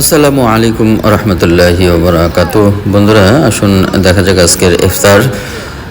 আসসালামু আলাইকুম রহমতুল্লাহি ওবরাকাত বন্ধুরা, আসুন দেখা যাক আজকের ইফতার।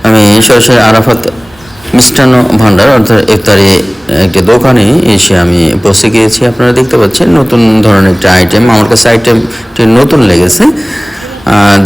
আমি সরাসরি আরাফাত মিষ্টান্ন ভাণ্ডার অর্থাৎ ইফতারি একটি দোকানে এসে আমি বসে গিয়েছি আপনারা দেখতে পাচ্ছেন নতুন ধরনের একটা আইটেম আমার কাছে আইটেমটি নতুন লেগেছে।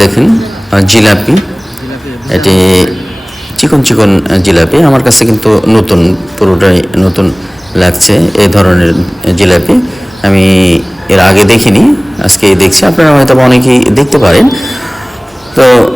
দেখেন জিলাপি। এটি চিকন চিকন জিলাপি। আমার কাছে কিন্তু নতুন, পুরোটাই নতুন লাগছে এই ধরনের জিলাপি। আমি এর আগে দেখিনি, আজকে দেখছি, আপনারা হয়তো অনেকেই দেখতে পারেন। তো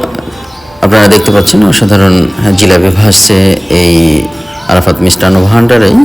আপনারা দেখতে পাচ্ছেন অসাধারণ জিলাপি ভাসছে এই আরাফাত মিষ্টান্ন ভাণ্ডারেই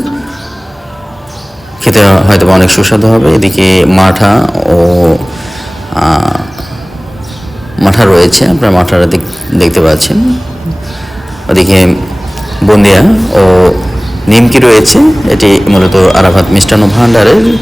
খেতে হয়তো অনেক সুস্বাদু হবে। এদিকে মাঠা ও মাঠা রয়েছে, আপনারা দেখ- দেখতে পাচ্ছেন। ওদিকে বন্দিয়া ও নিমকি রয়েছে, এটি মূলত আরাফাত মিষ্টান্ন ভাণ্ডারের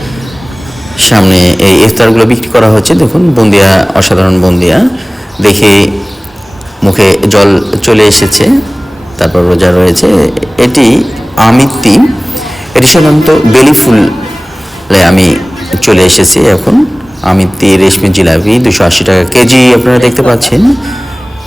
সামনে এই ইফতারগুলো বিক্রি করা হচ্ছে। দেখুন, বন্দিয়া, অসাধারণ বন্দিয়া। দেখে মুখে জল চলে এসেছে, তারপর রোজা রয়েছে। এটি আমিত্তি এটি সাধারণত বেলি ফুলে আমি চলে এসেছি এখন। আমিত্তি রেশমি জিলাপি, দুশো আশি টাকা কেজি আপনারা দেখতে পাচ্ছেন।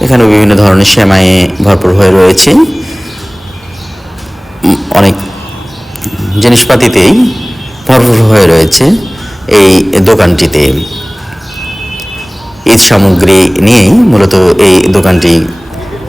এখানে বিভিন্ন ধরনের সেমাই ভরপুর হয়ে রয়েছে। অনেক জিনিসপাতিতেই ভরপুর হয়ে রয়েছে। এই দোকানটিতে ঈদ সামগ্রী নিয়েই মূলত এই দোকানটি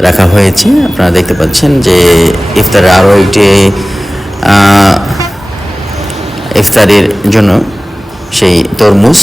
রাখা হয়েছে। আপনারা দেখতে পাচ্ছেন যে ইফতারের আরও একটি ইফতারের জন্য সেই তরমুজ,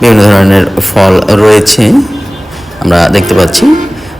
বিভিন্ন ধরনের ফল রয়েছে। আমরা দেখতে পাচ্ছি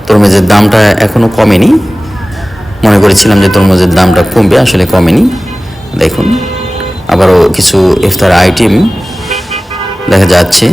তরমুজের দামটা এখনও কমেনি। মনে করেছিলাম যে তরমুজের দামটা কমবে, আসলে কমেনি। দেখুন। আবারও কিছু ইফতার আইটেম দেখা যাচ্ছে।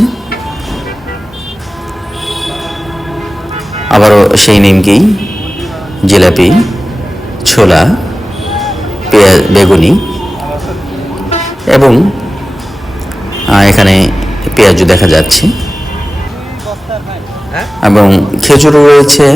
আবারও সেই নিমকি, জিলাপি, ছোলা, পেঁয়াজ, বেগুনি এবং এখানে পেঁয়াজও দেখা যাচ্ছে। এবং খেজুরও রয়েছে।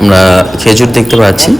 আমরা খেজুর দেখতে পাচ্ছি।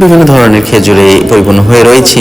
বিভিন্ন ধরনের খেজুরে পরিপূর্ণ হয়ে রয়েছে।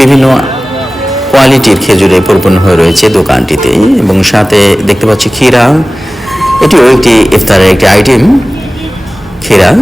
বিভিন্ন কোয়ালিটির খেজুরে পরিপূর্ণ হয়ে রয়েছে দোকানটিতে। এবং সাথে দেখতে পাচ্ছি ক্ষীরা। এটিও একটি ইফতারের একটি আইটেম ক্ষীরা।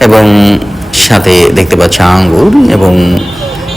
এবং সাথে দেখতে পাচ্ছি আঙ্গুর এবং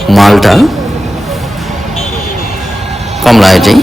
মালটা। কমলা এটি।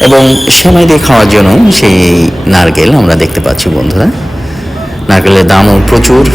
এবং সেমাই দিয়ে খাওয়ার জন্য সেই নারকেল আমরা দেখতে পাচ্ছি বন্ধুরা। নারকেলের দামও প্রচুর।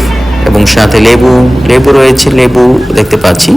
এবং সাথে লেবু লেবু রয়েছে, লেবু দেখতে পাচ্ছি।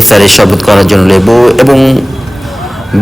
ইফতারের শরবত করার জন্য লেবু এবং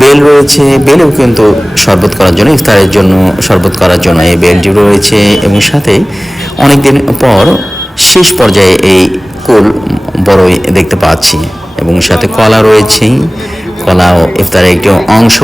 বেল রয়েছে, বেলও কিন্তু শরবত করার জন্য, ইফতারের জন্য শরবত করার জন্য এই বেলটি রয়েছে এবং সাথে অনেক দিন পর শেষ পর্যায়ে এই কুল বড়ই দেখতে পাচ্ছি এবং সাথে কলা রয়েছে, কলাও ইফতারের একটি অংশ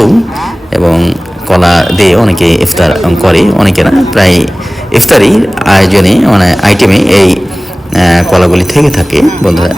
এবং কলা দিয়ে অনেকে ইফতার করে অনেকে না প্রায় ইফতারি আয়োজনে মানে আইটেমে এই কলাগুলি থেকে থাকে, বন্ধুরা।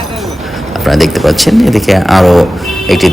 আপনারা দেখতে পাচ্ছেন, এদিকে আরও একটি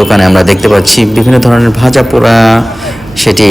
দোকানে আমরা দেখতে পাচ্ছি বিভিন্ন ধরনের ভাজা পোড়া, সেটি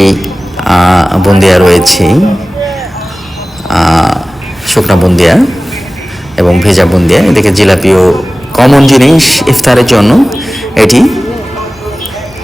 বন্দিয়া রয়েছে। শুকনা বন্দিয়া এবং ভেজা বন্দিয়া। এদিকে জিলাপিও কমন জিনিস ইফতারের জন্য। এটি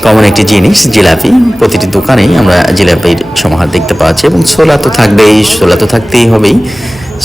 কমন একটি জিনিস, জিলাপি। প্রতিটি দোকানেই আমরা জিলাপির সমাহার দেখতে পাচ্ছি এবং ছোলা তো থাকবেই, ছোলা তো থাকতেই হবেই।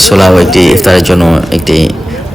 ছোলাও একটি ইফতারের জন্য একটি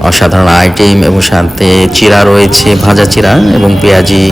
অসাধারণ আইটেম এবং সাথে চিরা রয়েছে, ভাজা চিরা এবং পেঁয়াজি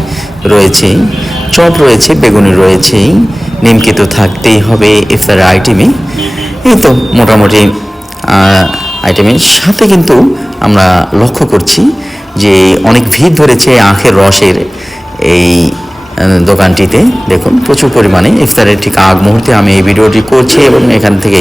রয়েছে চপ রয়েছে, বেগুনি রয়েছে, নিমকি তো থাকতেই হবে ইফতারের আইটেমে। এই তো মোটামুটি আইটেমের সাথে কিন্তু আমরা লক্ষ্য করছি যে অনেক ভিড় ধরেছে আখের রসের এই দোকানটিতে। দেখুন, প্রচুর পরিমাণে ইফতারের ঠিক আগ মুহূর্তে আমি এই ভিডিওটি করছি এবং এখান থেকে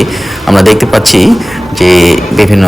আমরা দেখতে পাচ্ছি যে বিভিন্ন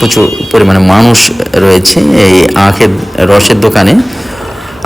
প্রচুর পরিমাণে মানুষ রয়েছে এই আখের রসের দোকানে।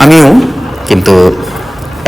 আমিও কিন্তু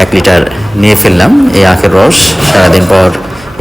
এক লিটার নিয়ে ফেললাম এই আখের রস। সারাদিন পর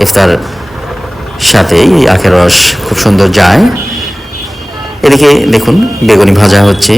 ইফতার সাথে এই আখের রস খুব সুন্দর যায়। এদিকে দেখুন, বেগুনি ভাজা হচ্ছে।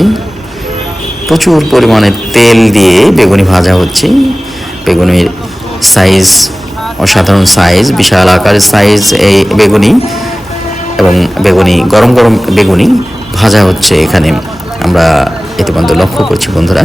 প্রচুর পরিমাণে তেল দিয়ে বেগুনি ভাজা হচ্ছে। বেগুনির সাইজ অসাধারণ সাইজ বিশাল আকারের সাইজ এই বেগুনি এবং বেগুনি, গরম গরম বেগুনি ভাজা হচ্ছে এখানে। আমরা ইতিমধ্যে লক্ষ্য করছি বন্ধুরা।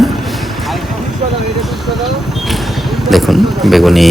দেখুন, বেগুনি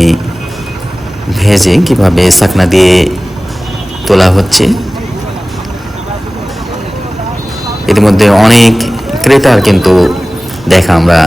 ভেজে কীভাবে সাকনা দিয়ে তোলা হচ্ছে। ইতিমধ্যে অনেক ক্রেতার কিন্তু দেখা আমরা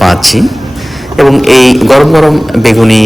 পাচ্ছি। এবং এই গরম গরম বেগুনি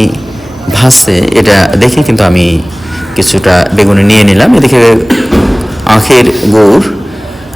ভাসছে এটা দেখে কিন্তু আমি কিছুটা বেগুনি নিয়ে নিলাম। এদিকে আখের গুড়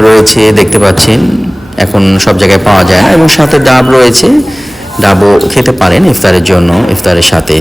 রয়েছে, দেখতে পাচ্ছেন, এখন সব জায়গায় পাওয়া যায় না। এবং সাথে ডাব রয়েছে, ডাবও খেতে পারেন ইফতারের জন্য, ইফতারের সাথে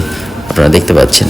আপনারা দেখতে পাচ্ছেন।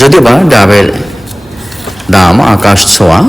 যদিও বা ডাবের দাম আকাশ ছোঁয়া,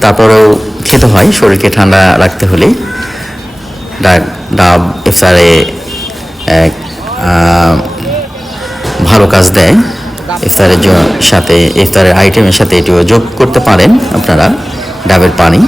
তারপরেও খেতে হয়, শরীরকে ঠান্ডা রাখতে হলে ডাব ইফতারে এক ভালো কাজ দেয়। ইফতারের সাথে ইফতারের আইটেমের সাথে এটিও যোগ করতে পারেন আপনারা, ডাবের পানি।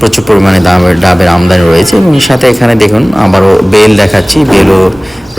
প্রচুর পরিমাণে ডাবের ডাবের আমদানি রয়েছে এবং সাথে এখানে দেখুন, আবারও বেল দেখাচ্ছি। বেলও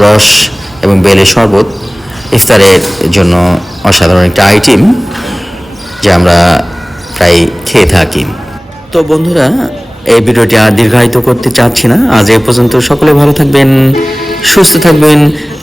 রস এবং বেলের শরবত ইফতারের জন্য অসাধারণ একটা আইটেম যে আমরা প্রায় খেয়ে থাকি। তো বন্ধুরা, এই ভিডিওটি আর দীর্ঘায়িত করতে চাচ্ছি না। আজ এ পর্যন্ত সকলে ভালো থাকবেন, সুস্থ থাকবেন।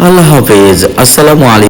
আল্লাহ হাফেজ। আসসালামু আলাইকুম।